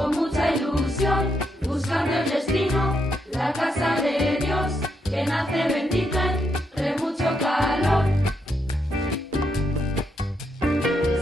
con mucha ilusión, buscando el destino, la casa de Dios, que nace bendita entre mucho calor.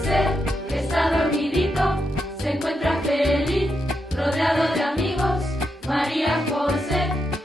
Sé que está dormidito, se encuentra feliz, rodeado de amigos, María José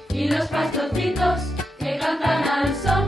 y los pastorcitos que cantan al son.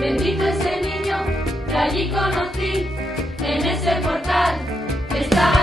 Bendito ese niño que allí conocí en ese portal está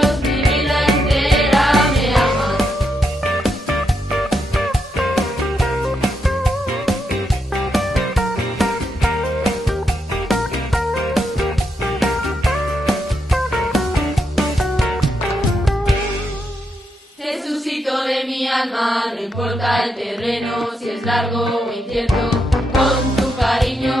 mi alma, no importa el terreno, si es largo o incierto, con tu cariño.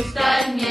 gustan me.